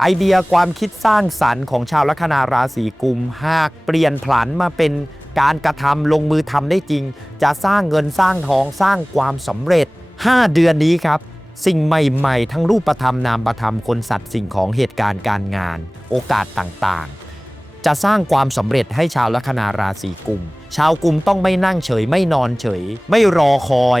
ไอเดียความคิดสร้างสรรค์ของชาวลัคนาราศีกุม หากเปลี่ยนผลันมาเป็นการกระทำลงมือทำได้จริง จะสร้างเงินสร้างทองสร้างความสำเร็จ 5 เดือนนี้ครับ สิ่งใหม่ๆ ทั้งรูปธรรมนามธรรมคนสัตว์สิ่งของเหตุการณ์การงาน โอกาสต่างๆ จะสร้างความสำเร็จให้ชาวลัคนาราศีกุม ชาวกุมต้องไม่นั่งเฉยไม่นอนเฉย ไม่รอคอย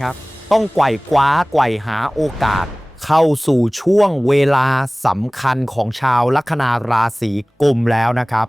ครับ ต้องไกว่คว้าไกว่หาโอกาส เข้าสู่ช่วงเวลาสำคัญของชาวลัคนาราศีกุมแล้วนะครับ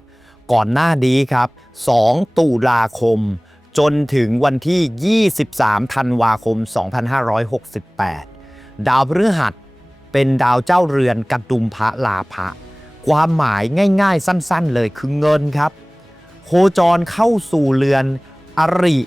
ก่อนหน้านี้ครับ 2 ตุลาคม จนถึงวันที่ 23 ธันวาคม 2568 ดาวพฤหัสเป็นดาวเจ้าเรือนกระดุมพระลาภะความหมายง่ายๆ สั้นๆ เลยคือเงินครับ โคจรเข้าสู่เรือนอริ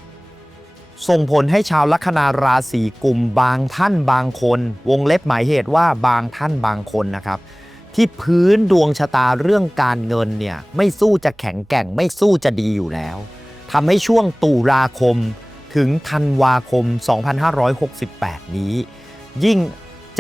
ส่งผลให้ชาวลัคนาราศีกุมบางท่านบางคน วงเล็บหมายเหตุว่าบางท่านบางคนนะครับ ที่พื้นดวงชะตาเรื่องการเงินเนี่ยไม่สู้จะแข็งแกร่งไม่สู้จะดีอยู่แล้วทำให้ช่วงตุลาคมถึงธันวาคม 2568 นี้ ยิ่ง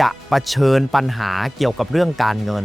จะะเผชิญปัญหาเกี่ยวกับเรื่องการเงิน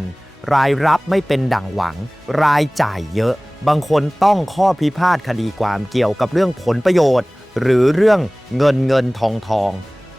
รายรับไม่เป็นดั่งหวัง รายจ่ายเยอะ บางคนต้องข้อพิพาทคดีความเกี่ยวกับเรื่องผลประโยชน์ หรือเรื่องเงินเงินทองทอง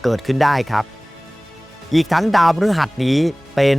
เกิดขึ้นได้ครับ อีกทั้งดาวพฤหัสนี้เป็น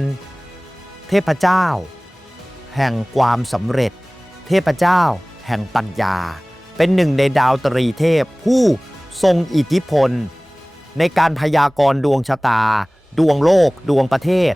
เทพเจ้า แห่งความสำเร็จ เทพเจ้า แห่งปัญญา เป็นหนึ่งในดาวตรีเทพผู้ทรงอิทธิพล ในการพยากรณ์ดวงชะตา ดวงโลก ดวงประเทศ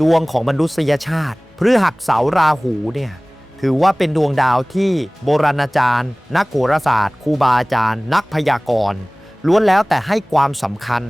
ดวงของมนุษยชาติพฤหัสเสาราหูเนี่ย ถือว่าเป็นดวงดาวที่โบราณอาจารย์ นักโหราศาสตร์ครูบาอาจารย์ นักพยากรณ์ล้วนแล้วแต่ให้ความสำคัญ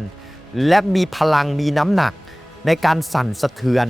และมีพลังมีน้ำหนัก ในการสั่นสะเทือน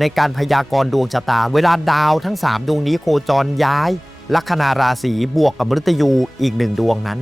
ในการพยากรณ์ดวงชะตา เวลาดาวทั้ง 3 ดวงนี้โคจรย้าย ลัคนาราศีบวกกับมฤตยูอีกหนึ่งดวงนั้น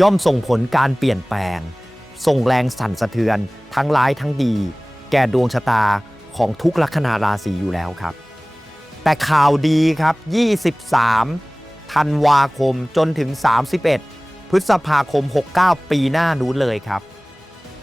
ย่อมส่งผลการเปลี่ยนแปลง ส่งแรงสั่นสะเทือน ทั้งร้ายทั้งดี แก่ดวงชะตาของทุกลัคนาราศีอยู่แล้วครับ แต่ข่าวดีครับ 23 ธันวาคมจนถึง 31 พฤษภาคม 69 ปีหน้านู้นเลยครับ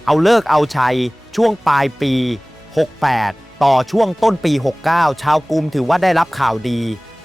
เอาเลิกเอาชัยช่วงปลายปี 68 ต่อช่วงต้นปี 69 ชาวกุมถือว่าได้รับข่าวดี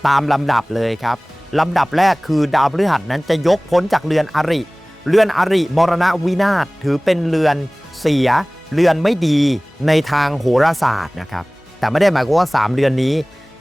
ตามลำดับเลยครับลำดับแรกคือดาวพฤหัสนั้นจะยกพ้นจากเรือนอริ เรือนอริมรณะวินาศถือเป็นเรือนเสีย เรือนไม่ดีในทางโหราศาสตร์นะครับ แต่ไม่ได้หมายความว่า 3เดือนนี้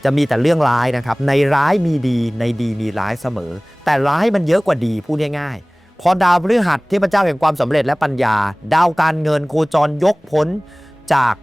จะมีแต่เรื่องร้ายนะครับ ในร้ายมีดีในดีมีร้ายเสมอ แต่ร้ายมันเยอะกว่าดีพูดง่ายๆพอดาวพฤหัสเทพเจ้าแห่งความสำเร็จและปัญญา ดาวการเงินโคจรยกพ้นจาก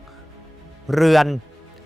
เรือน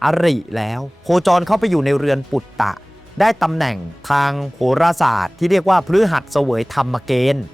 อริแล้ว โคจรเข้าไปอยู่ในเรือนปุตตะ ได้ตำแหน่งทางโหราศาสตร์ ที่เรียกว่าพฤหัสเสวยธรรมเกณฑ์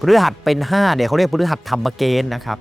พฤหัสเป็น5เนี่ยเขาเรียกพฤหัสธรรมเกณฑ์นะครับ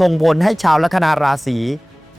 ส่งผลให้ชาวลัคนาราศี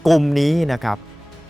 กลุ่มนี้นะครับ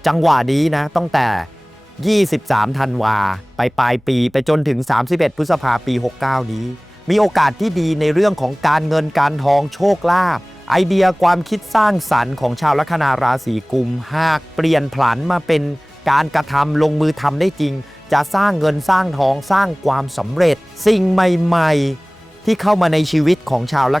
จังหวะนี้นะตั้งแต่ 23 ธันวา ไปปลายปีไปจนถึง 31 พฤษภาปี 69 นี้ มีโอกาสที่ดีในเรื่องของการเงินการทองโชคลาภไอเดียความคิดสร้างสรรค์ของชาวลัคนาราศีกุม หากเปลี่ยนผันมาเป็นการกระทำลงมือทำได้จริง จะสร้างเงินสร้างทองสร้างความสำเร็จ สิ่งใหม่ๆ ที่เข้ามาในชีวิตของชาวลั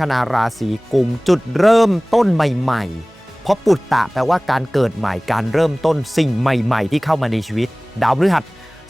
คนาราศีกุม จุดเริ่มต้นใหม่ ๆ เพราะปุตตะแปลว่าการเกิดใหม่การเริ่มต้นสิ่งใหม่ๆ ที่เข้ามาในชีวิต ดาวพฤหัส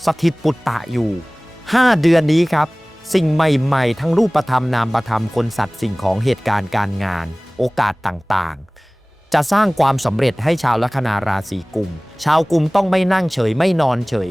สถิตปุตตะอยู่ 5 เดือนนี้ครับ สิ่งใหม่ๆ ทั้งรูปธรรมนามธรรมคนสัตว์สิ่งของเหตุการณ์การงาน โอกาสต่างๆ จะสร้างความสำเร็จให้ชาวลัคนาราศีกุม ชาวกุมต้องไม่นั่งเฉยไม่นอนเฉย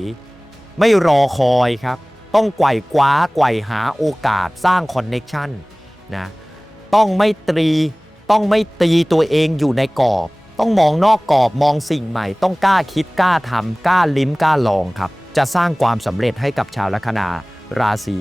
ไม่รอคอยครับ ต้องไกว่คว้าไกว่หาโอกาสสร้างคอนเน็ชันนะต้องไม่ตรี ต้องไม่ตีตัวเองอยู่ในกรอบ ต้องมองนอกกรอบมองสิ่งใหม่ ต้องกล้าคิดกล้าทำกล้าลิ้มกล้าลองครับ จะสร้างความสำเร็จให้กับชาวลัคนาราศี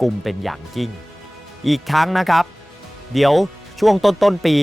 กุมเป็นอย่างยิ่ง อีกครั้งนะครับ เดี๋ยวช่วงต้นต้นปี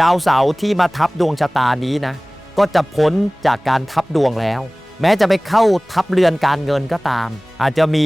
ดาวเสาร์ที่มาทับดวงชะตานี้นะ ก็จะพ้นจากการทับดวงแล้ว แม้จะไปเข้าทับเรือนการเงินก็ตาม อาจจะมี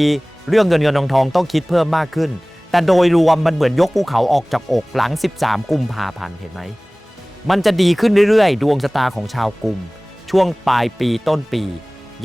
เรื่องเงินเงินทองทองต้องคิดเพิ่มมากขึ้น แต่โดยรวมมันเหมือนยกภูเขาออกจากอกหลัง 13 กุมภาพันธ์เห็นไหม มันจะดีขึ้นเรื่อยๆ ดวงชะตาของชาวกลุ่มช่วงปลายปีต้นปี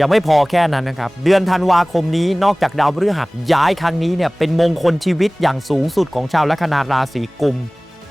ยังไม่พอแค่นั้นนะครับ เดือนธันวาคมนี้นอกจากดาวพฤหัสย้ายครั้งนี้เนี่ยเป็นมงคลชีวิตอย่างสูงสุดของชาวลัคนาราศีกุม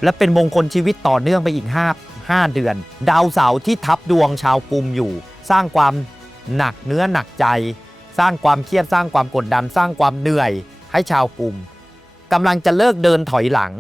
และเป็นมงคลชีวิตต่อเนื่องไปอีก 5 5 เดือน ดาวเสาร์ที่ทับดวงชาวกุมอยู่ สร้างความหนักเนื้อหนักใจ สร้างความเครียดสร้างความกดดัน สร้างความเหนื่อยให้ชาวกุม กำลังจะเลิกเดินถอยหลัง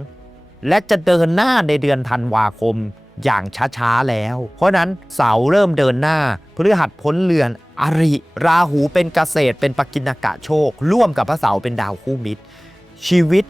และจะเดินหน้าในเดือนธันวาคมอย่างช้าๆแล้ว เพราะนั้นเสาเริ่มเดินหน้าพฤหัสพ้นเรือน อริ ราหูเป็นเกษตรเป็นปกินกะโชค ร่วมกับพระเสาร์เป็นดาวคู่มิตร ชีวิต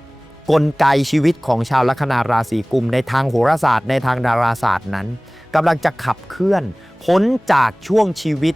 กลไกชีวิตของชาวลัคนาราศีกุมในทางโหราศาสตร์ในทางดาราศาสตร์นั้นกำลังจะขับเคลื่อนพ้นจากช่วงชีวิต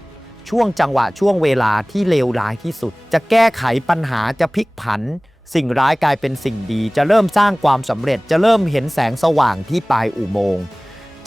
ช่วงจังหวะช่วงเวลาที่เลวร้ายที่สุด จะแก้ไขปัญหาจะพลิกผัน สิ่งร้ายกลายเป็นสิ่งดี จะเริ่มสร้างความสำเร็จ จะเริ่มเห็นแสงสว่างที่ปลายอุโมงค์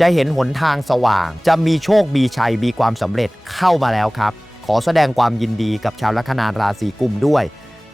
จะเห็นหนทางสว่าง จะมีโชคมีชัยมีความสำเร็จเข้ามาแล้วครับ ขอแสดงความยินดีกับชาวลัคนาราศีกุมด้วย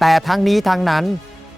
แต่ทั้งนี้ทั้งนั้น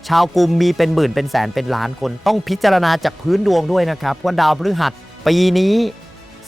ชาวกุมมีเป็นหมื่นเป็นแสนเป็นล้านคน ต้องพิจารณาจากพื้นดวงด้วยนะครับว่าดาวพฤหัสปีนี้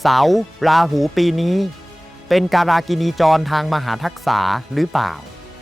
เสาร์ราหูปีนี้ เป็นการากินีจรทางมหาทักษาหรือเปล่า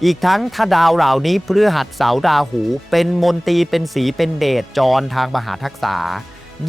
อีกทั้งถ้าดาวเหล่านี้พฤหัสเสาร์ราหู เป็นมนตรีเป็นสีเป็นเดชจรทางมหาทักษา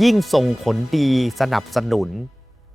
ยิ่งส่งผลดีสนับสนุน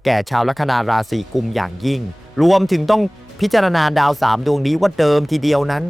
แก่ชาวลัคนาราศีกุมอย่างยิ่ง รวมถึงต้องพิจารณาดาวสามดวงนี้ว่าเดิมทีเดียวนั้น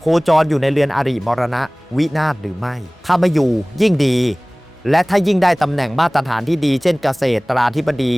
โคจรอยู่ในเรือนอริมรณะ วินาศหรือไม่ ถ้าไม่อยู่ยิ่งดี และถ้ายิ่งได้ตำแหน่งมาตรฐานที่ดี เช่นเกษตรตราธิบดี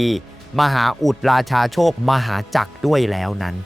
มหาอุดราชาโชคมหาจักรด้วยแล้วนั้น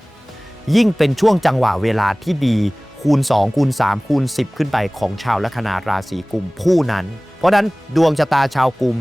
ยิ่งเป็นช่วงจังหวะเวลาที่ดีคูณ 2 คูณ 3 คูณ 10 ขึ้นไปของชาวลัคนาราศีกุมผู้นั้น เพราะนั้นดวงชะตาชาวกุม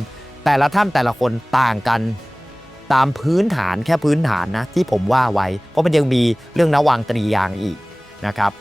แต่ละท่านแต่ละคนต่างกันตามพื้นฐานแค่พื้นฐานนะที่ผมว่าไว้ เพราะมันยังมีเรื่องนวังตรียางอีกนะครับ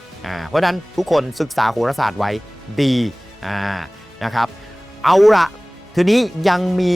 เพราะฉะนั้นทุกคนศึกษาโหราศาสตร์ไว้ดีนะครับ เอาละทีนี้ยังมี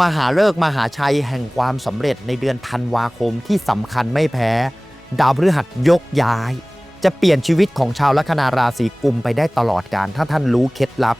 มหาเลิกมหาชัยแห่งความสำเร็จในเดือนธันวาคมที่สำคัญไม่แพ้ ดาวพฤหัสยกย้าย จะเปลี่ยนชีวิตของชาวลัคนาราศีกุมไปได้ตลอดการ ถ้าท่านรู้เคล็ดลับ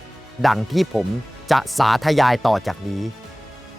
ดังที่ผมจะสาธยายต่อจากนี้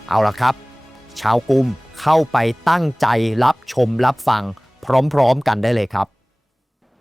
เอาละครับ ชาวกุมเข้าไปตั้งใจรับชมรับฟังพร้อมๆกันได้เลยครับ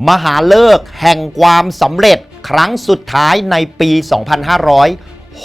มหาเลิกแห่งความสำเร็จครั้งสุดท้ายในปี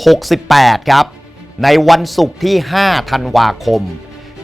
2568 ครับ ในวันศุกร์ที่ 5 ธันวาคม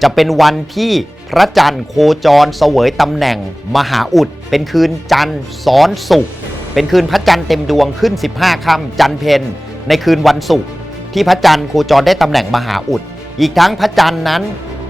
จะเป็นวันที่ พระจันทร์โคจรเสวยตำแหน่ง มหาอุด เป็นคืนจันทร์ซ้อนศุกร์เป็นคืนพระจันทร์เต็มดวงขึ้น 15ค่ำจันทร์เพนในคืนวันศุกร์ที่พระจันทร์โคจรได้ตำแหน่งมหาอุด อีกทั้งพระจันทร์นั้น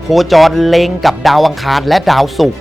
โคจรเล็งกับดาวอังคารและดาวศุกร์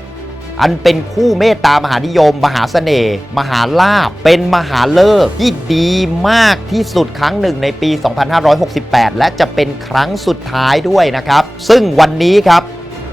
อันเป็นคู่เมตตามหานิยม มหาเสน่ห์ มหาลาภเป็นมหาเลิกที่ดีมากที่สุดครั้งหนึ่งในปี 2568 และจะเป็นครั้งสุดท้ายด้วยนะครับ ซึ่งวันนี้ครับ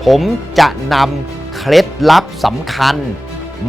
ผมจะนำเคล็ดลับสำคัญ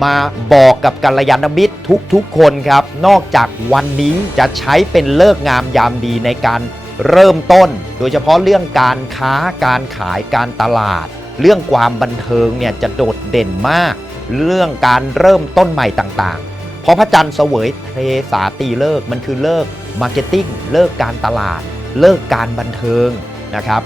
มาบอกกับกัลยาณมิตรทุกๆคนครับ นอกจากวันนี้จะใช้เป็นเลิกงามยามดีในการเริ่มต้น โดยเฉพาะเรื่องการค้าการขายการตลาด เรื่องความบันเทิงเนี่ยจะโดดเด่นมาก เรื่องการเริ่มต้นใหม่ต่างๆ เพราะพระจันทร์เสวยเทสาตีเลิกมันคือเลิกมาร์เก็ตติ้งเลิกการตลาด เลิกการบันเทิงนะครับ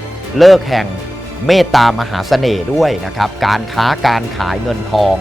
เลิกแห่ง เมตตามหาเสน่ห์ด้วยนะครับ การค้าการขายเงินทอง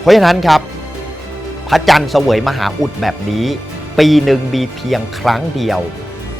เพราะฉะนั้นครับ พระจันทร์เสวยมหาอุดแบบนี้ ปีหนึ่งมีเพียงครั้งเดียว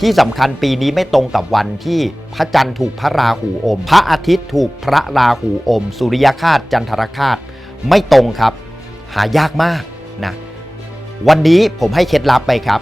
ที่สำคัญปีนี้ไม่ตรงกับวันที่พระจันทร์ถูกพระราหูอม พระอาทิตย์ถูกพระราหูอม สุริยคาตจันทรคาตไม่ตรงครับ หายากมากนะวันนี้ผมให้เคล็ดลับไปครับ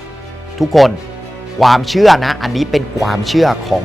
ทุกคนความเชื่อนะ อันนี้เป็นความเชื่อของ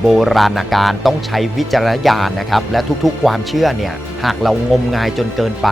โบราณการต้องใช้วิจารณญาณนะครับ และทุกๆ ความเชื่อเนี่ยหากเรางมงายจนเกินไป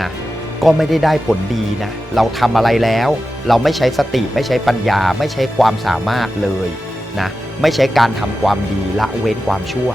นะก็ไม่ได้ได้ผลดีนะ เราทำอะไรแล้ว เราไม่ใช้สติไม่ใช้ปัญญา ไม่ใช้ความสามารถเลยนะไม่ใช้การทำความดีละเว้นความชั่ว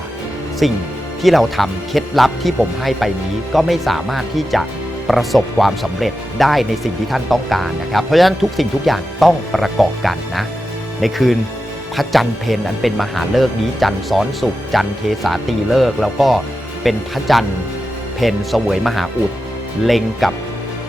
สิ่งที่เราทำเคล็ดลับที่ผมให้ไปนี้ก็ไม่สามารถที่จะประสบความสำเร็จได้ในสิ่งที่ท่านต้องการนะครับ เพราะฉะนั้นทุกสิ่งทุกอย่างต้องประกอบกันนะในคืน พระจันทร์เพนอันเป็นมหาเลิกนี้จันทร์ซ้อนสุขจันทร์เทสาตีเลิกแล้วก็เป็นพระจันทร์เพนเสวยมหาอุดเล็งกับ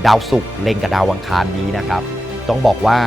ดาวศุกร์เล็งกับดาวอังคารนี้นะครับ ต้องบอกว่า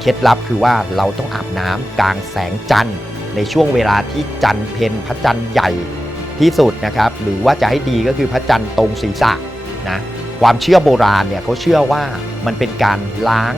เคล็ดลับคือว่าเราต้องอาบน้ำกลางแสงจันทร์ ในช่วงเวลาที่จันทร์เพนพระจันทร์ใหญ่ที่สุดนะครับ หรือว่าจะให้ดีก็คือพระจันทร์ตรงศีรษะนะความเชื่อโบราณเนี่ยเขาเชื่อว่ามันเป็นการล้าง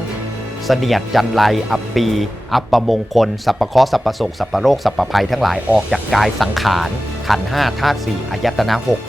เสนียดจันไรอัปปี อัปปมงคล สัพพเคราะห์สัพพะโศกสัพพะโรคสัพพะภัยทั้งหลายออกจากกายสังขาร ขันห้าธาตุสี่อายตนะหก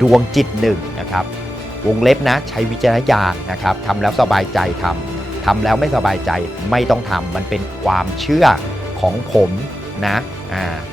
ดวงจิตหนึ่งนะครับ วงเล็บนะใช้วิจารณญาณนะครับทำแล้วสบายใจทำทำแล้วไม่สบายใจไม่ต้องทำมันเป็นความเชื่อของผมนะ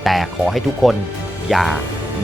แต่ขอให้ทุกคนอย่า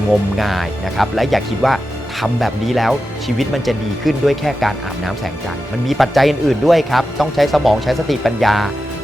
งมงายนะครับ และอย่าคิดว่า ทำแบบนี้แล้วชีวิตมันจะดีขึ้นด้วยแค่การอาบน้ำแสงจันทร์มันมีปัจจัยอื่นๆด้วยครับ ต้องใช้สมองใช้สติปัญญา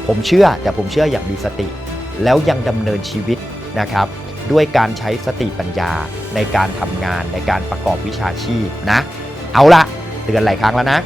ผมเชื่อแต่ผมเชื่ออย่างมีสติ แล้วยังดำเนินชีวิตนะครับ ด้วยการใช้สติปัญญาในการทำงานในการประกอบวิชาชีพนะ เอาละเตือนหลายครั้งแล้วนะ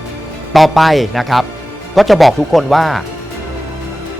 ต่อไปนะครับ ก็จะบอกทุกคนว่า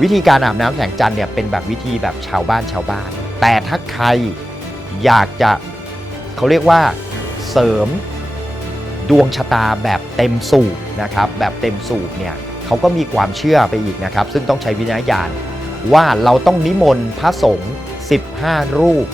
วิธีการอาบน้ำแสงจันทร์เนี่ยเป็นแบบวิธีแบบชาวบ้านชาวบ้าน แต่ถ้าใครอยากจะเขาเรียกว่า เสริมดวงชะตาแบบเต็มสูบนะครับแบบเต็มสูบเนี่ยเขาก็มีความเชื่อไปอีกนะครับ ซึ่งต้องใช้วิญญาณว่าเราต้องนิมนต์พระสงฆ์15 รูป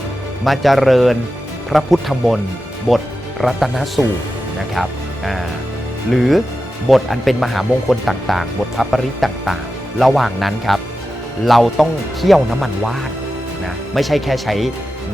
มาเจริญพระพุทธมนต์บทรัตนสูตรนะครับหรือบทอันเป็นมหามงคลต่างๆ บทพระปริตต่างๆ ระหว่างนั้นครับ เราต้องเคี่ยวน้ำมันว่านนะไม่ใช่แค่ใช้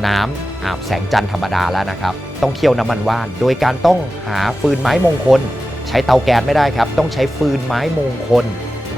น้ำอาบแสงจันทร์ธรรมดาแล้วนะครับ ต้องเคี่ยวน้ำมันว่าน โดยการต้องหาฟืนไม้มงคล ใช้เตาแก๊สไม่ได้ครับ ต้องใช้ฟืนไม้มงคล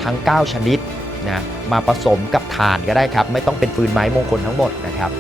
ทั้ง 9 ชนิดนะมาผสมกับถ่านก็ได้ครับ ไม่ต้องเป็นฟืนไม้มงคลทั้งหมดนะครับ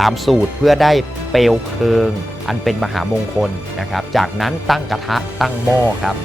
ตามสูตรเพื่อได้เปลวเพลิง อันเป็นมหามงคลนะครับ จากนั้นตั้งกระทะตั้งหม้อครับ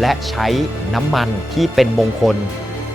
และใช้น้ำมันที่เป็นมงคล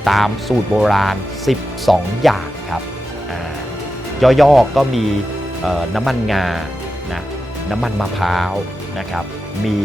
ตามสูตรโบราณ 12 อย่างครับอ่า ย่อๆก็มีน้ำมันงานะน้ำมันมะพร้าวนะครับมี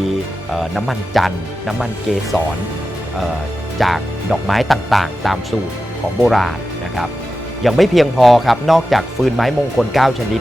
น้ำมันจันทร์น้ำมันเกสรจากดอกไม้ต่างๆ ตามสูตรของโบราณนะครับยังไม่เพียงพอครับนอกจากฟืนไม้มงคล 9 ชนิด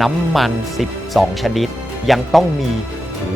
น้ำมัน 12 ชนิด ยังต้องมี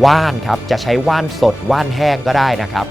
ว่านครับจะใช้ว่านสดว่านแห้งก็ได้นะครับ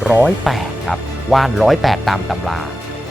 108 ครับว่าน 108 ตามตำรา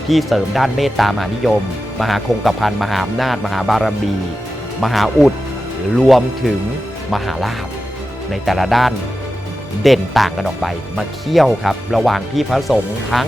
ที่เสริมด้านเมตตามหานิยม มหาคงกระพันมหาอำนาจ มหาบารมี มหาอุด รวมถึงมหาลาภในแต่ละด้านเด่นต่างกันออกไป มาเคี่ยวครับ ระหว่างที่พระสงฆ์ทั้ง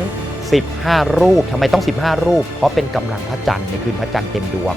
15 รูปทำไมต้อง 15 รูป เพราะเป็นกำลังพระจันทร์ในคืนพระจันทร์เต็มดวง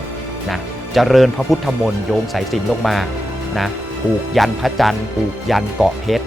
นะเจริญพระพุทธมนต์โยงสายสิญจนลงมานะผูกยันพระจันทร์ผูกยันเกาะเพชร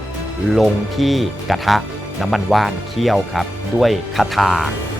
ลงที่กระทะน้ำมันว่านเคี่ยวครับ ด้วยคาถา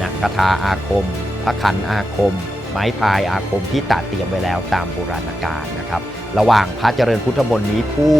นะคาถาอาคม พระขันอาคม ไม้พายอาคมที่ตัดเตรียมไว้แล้วตามโบราณกาลนะครับ ระหว่างพระเจริญพุทธมนต์นี้ผู้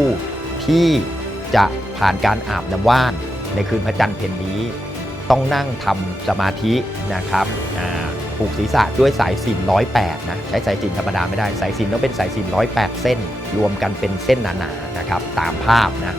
ที่จะผ่านการอาบน้ำว่าน ในคืนพระจันทร์เพ็ญนี้ ต้องนั่งทำสมาธินะครับผูกศีรษะด้วยสายสิญร้อยแปดนะใช้สายสิญธรรมดาไม่ได้สายสิญต้องเป็นสายสิญร้อยแปดเส้น รวมกันเป็นเส้นหนาๆนะครับตามภาพนะ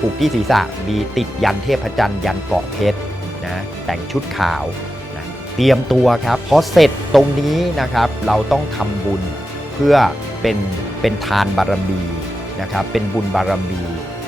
ผูกที่ศีรษะมีติดยันเทพจันทร์ยันเกาะเพชรนะแต่งชุดขาว เตรียมตัวครับพอเสร็จตรงนี้นะครับ เราต้องทำบุญเพื่อเป็นเป็นทานบารมีนะครับ เป็นบุญบารมี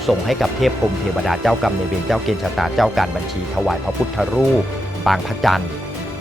ส่งให้กับเทพพรมเทวดาเจ้ากรรมในเวรเจ้าเกณฑ์ชะตาเจ้าการบัญชี ถวายพระพุทธรูป ปางพระจันทร์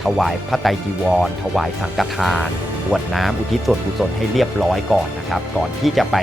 ถวายพระไตรจีวร ถวายสังฆทานกรวดน้ำอุทิศส่วนกุศลให้เรียบร้อยก่อนนะครับ ก่อนที่จะไป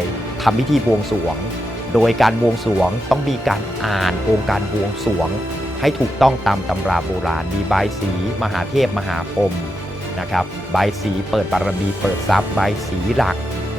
ทำพิธีบวงสรวง โดยการบวงสรวงต้องมีการอ่านองค์การบวงสรวง ให้ถูกต้องตามตำราโบราณ มีใบสี มหาเทพมหาพรมนะครับใบสีเปิดบารมีเปิดทรัพย์ใบสีหลัก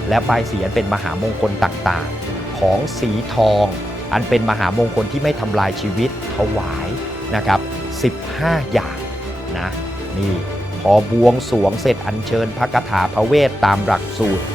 และใบสีอันเป็นมหามงคลต่างๆ ของสีทอง อันเป็นมหามงคลที่ไม่ทำลายชีวิตถวายนะครับ15 อย่างนะนี่พอบวงสวงเสร็จอัญเชิญพระคาถาพระเวทตามหลักสูตร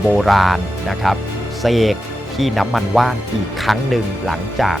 โบราณนะครับเสกที่น้ำมันว่านอีกครั้งหนึ่งหลังจาก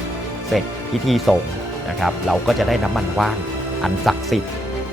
เสร็จพิธีสงฆ์ นะครับเราก็จะได้น้ำมันว่านอันศักดิ์สิทธิ์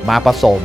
มาผสม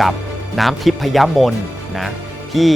กับน้ำทิพยมนต์นะที่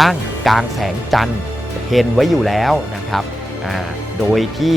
ตั้งกลางแสงจันทร์เห็นไว้อยู่แล้วนะครับโดยที่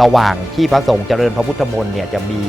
ระหว่างที่พระสงฆ์เจริญพระพุทธมนต์เนี่ยจะมี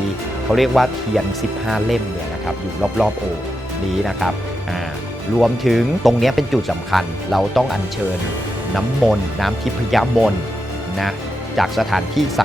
เขาเรียกว่าเทียน 15 เล่มเนี่ยนะครับอยู่รอบๆโอ่งนี้นะครับรวมถึงตรงนี้เป็นจุดสำคัญ เราต้องอัญเชิญน้ำมนต์น้ำทิพยมนต์นะจากสถานที่ศักดิ์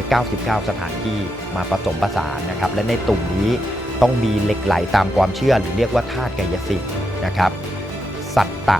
999 สถานที่มาผสมผสานนะครับ และในตุ่มนี้ต้องมีเหล็กไหลตามความเชื่อ หรือเรียกว่าธาตุกายสิทธิ์นะครับ สัตต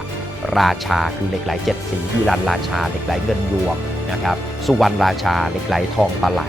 ราชาคือเหล็กไหลเจ็ดสีฮีรันราชาเหล็กไหลเงินยวงนะครับสุวรรณราชาเหล็กไหลทองปลาไหล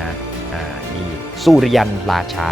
นะอ่านี่สุริยันราชา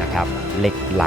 นะครับเหล็กไหล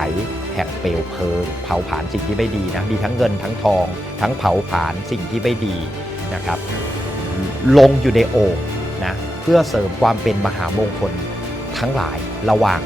แห่งเปลวเพลิงเผาผลาญสิ่งที่ไม่ดีนะมีทั้งเงินทั้งทอง ทั้งเผาผลาญสิ่งที่ไม่ดีนะครับลงอยู่ในโอ่ง นะเพื่อเสริมความเป็นมหามงคลทั้งหลายระหว่าง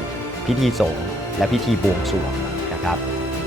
พิธีสงฆ์และพิธีบวงสรวงนะครับ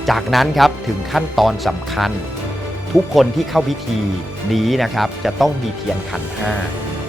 จากนั้นครับถึงขั้นตอนสำคัญ ทุกคนที่เข้าพิธีนี้นะครับจะต้องมีเทียนขันห้า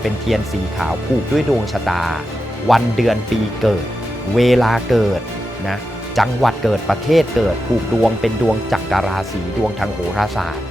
เป็นเทียนสีขาวผูกด้วยดวงชะตา วันเดือนปีเกิด เวลาเกิดนะจังหวัดเกิดประเทศเกิดผูกดวงเป็นดวงจักรราศีดวงทางโหราศาสตร์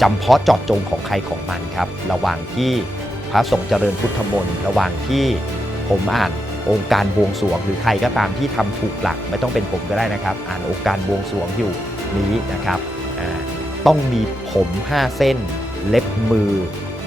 จำเพาะเจาะจงของใครของมันครับ ระหว่างที่ พระสงฆ์เจริญพุทธมนต์ระหว่างที่ผมอ่านองค์การบวงสรวง หรือใครก็ตามที่ทำถูกหลักไม่ต้องเป็นผมก็ได้นะครับ อ่านองค์การบวงสรวงอยู่นี้นะครับต้องมีผม 5 เส้น เล็บมือ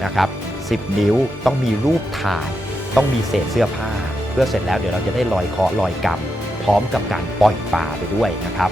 นะครับ10 นิ้วต้องมีรูปถ่าย ต้องมีเศษเสื้อผ้า เพื่อเสร็จแล้วเดี๋ยวเราจะได้ลอยเคาะลอยกรรมพร้อมกับการปล่อยปลาไปด้วยนะครับ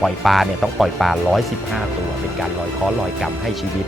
ปล่อยปลาเนี่ยต้องปล่อยปลา 115 ตัว เป็นการลอยเคาะลอยกรรมให้ชีวิต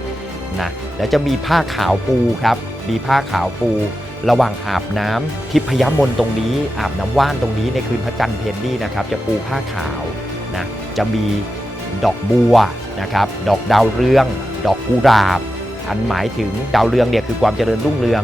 นะแล้วจะมีผ้าขาวปูครับ มีผ้าขาวปู ระหว่างอาบน้ำทิพยมนต์ตรงนี้ อาบน้ำว่านตรงนี้ในคืนพระจันทร์เพนนี่นะครับจะปูผ้าขาวนะจะมีดอกบัวนะครับดอกดาวเรือง ดอกกุหลาบ อันหมายถึงดาวเรืองเนี่ยคือความเจริญรุ่งเรือง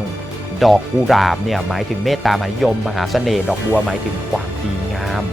ดอกกุหลาบเนี่ยหมายถึงเมตตามหานิยม มหาเสน่ห์ดอกบัวหมายถึงความดีงาม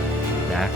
นะ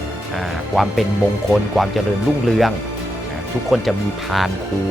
ความเป็นมงคล ความเจริญรุ่งเรือง ทุกคนจะมีพานครู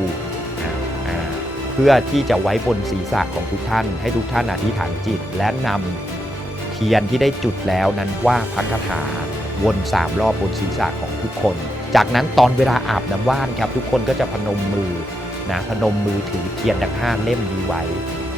เพื่อที่จะไว้บนศีรษะของทุกท่าน ให้ทุกท่านอธิษฐานจิต และนำเทียนที่ได้จุดแล้วนั้นว่าพักคาถาวนสามรอบบนศีรษะของทุกคน จากนั้นตอนเวลาอาบน้ำว่านครับทุกคนก็จะพนมมือนะพนมมือถือเทียนทั้งห้าเล่มนี้ไว้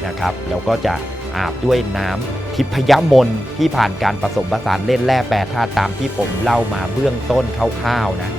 นะครับแล้วก็จะอาบด้วยน้ำทิพยมนที่ผ่านการผสมผสานเล่นแร่แปรธาตุตามที่ผมเล่ามาเบื้องต้นคร่าวๆนะ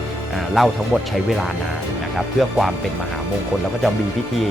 เล่าทั้งหมดใช้เวลานานนะครับ เพื่อความเป็นมหามงคลแล้วก็จะมีพิธี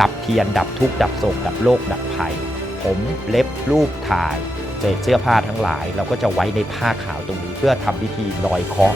ดับเทียน ดับทุกข์ดับโศก ดับโรคดับภัย ผมเล็บรูปถ่ายเศษเสื้อผ้าทั้งหลาย เราก็จะไว้ในผ้าขาวตรงนี้เพื่อทำพิธีลอยเคาะ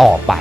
ต่อไป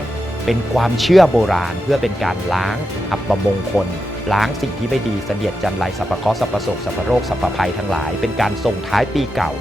เป็นความเชื่อโบราณเพื่อเป็นการล้างอัปมงคล ล้างสิ่งที่ไม่ดีเสนียดจันไรสัพพะคราะห์สัพพะโศกสัพพะโรคสัพพะภัยทั้งหลาย เป็นการส่งท้ายปีเก่า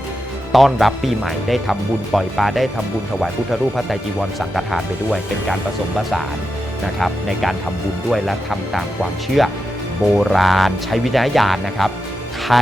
ต้อนรับปีใหม่ได้ทำบุญปล่อยปลาได้ทำบุญถวายพุทธรูปพระไตรจีวรสังฆทานไปด้วย เป็นการผสมผสานนะครับในการทำบุญด้วยและทำตามความเชื่อ โบราณ ใช้วิจารณญาณนะครับ ใคร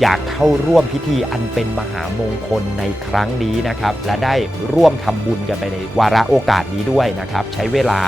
อยากเข้าร่วมพิธีอันเป็นมหามงคลในครั้งนี้นะครับ และได้ร่วมทำบุญกันไปในวาระโอกาสนี้ด้วยนะครับ ใช้เวลา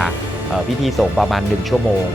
พิธีส่งประมาณ 1 ชั่วโมง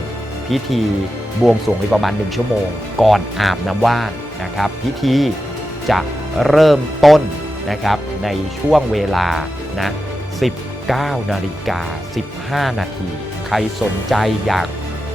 พิธีบวงสรวงไปประมาณ 1 ชั่วโมง ก่อนอาบน้ำว่านนะครับ พิธีจะเริ่มต้นนะครับในช่วงเวลานะ19นาฬิกา15 นาที ใครสนใจอยาก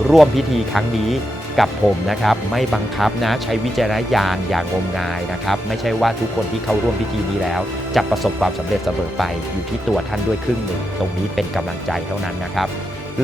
ร่วมพิธีครั้งนี้กับผมนะครับ ไม่บังคับนะใช้วิจารณญาณอย่างงมงายนะครับ ไม่ใช่ว่าทุกคนที่เข้าร่วมพิธีนี้แล้ว จะประสบความสำเร็จเสมอไปอยู่ที่ตัวท่านด้วยครึ่งหนึ่ง ตรงนี้เป็นกำลังใจเท่านั้นนะครับ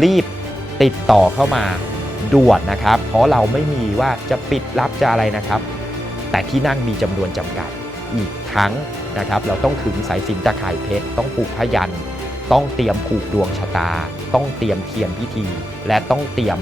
รีบติดต่อเข้ามาด่วนนะครับ เพราะเราไม่มีว่าจะปิดรับจะอะไรนะครับ แต่ที่นั่งมีจำนวนจำกัดอีกทั้งนะครับ เราต้องขึงสายสินตะข่ายเพชรต้องปลูกพยัน ต้องเตรียมผูกดวงชะตา ต้องเตรียมเทียนพิธี และต้องเตรียม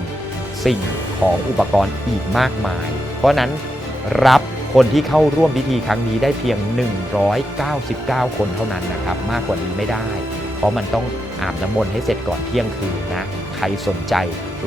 สิ่งของอุปกรณ์อีกมากมาย เพราะนั้นรับคนที่เข้าร่วมพิธีครั้งนี้ได้เพียง 199 คนเท่านั้นนะครับ มากกว่านี้ไม่ได้ เพราะมันต้องอาบน้ำมนต์ให้เสร็จก่อนเที่ยงคืนนะ ใครสนใจ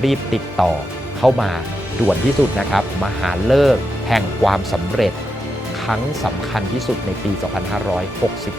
รีบติดต่อเข้ามาด่วนที่สุดนะครับ มหาเลิกแห่งความสำเร็จ ครั้งสำคัญที่สุดในปี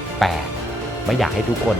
2568 ไม่อยากให้ทุกคน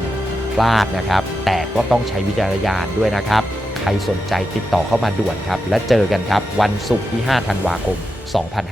พลาดนะครับ แต่ก็ต้องใช้วิจารณญาณด้วยนะครับ ใครสนใจติดต่อเข้ามาด่วนครับ และเจอกันครับ วันศุกร์ที่ 5 ธันวาคม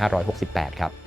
2568 ครับ